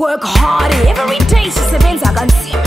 work hard every day sisebenza kanzima.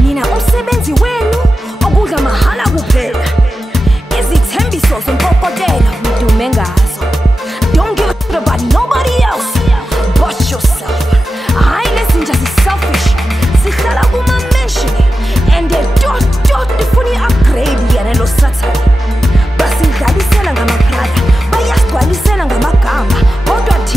Nina umsebenzi wenu obuza mahala kuphela. Izithembiso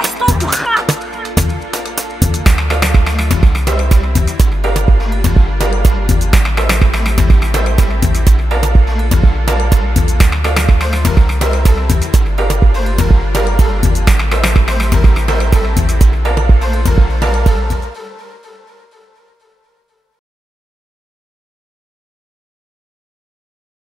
I stole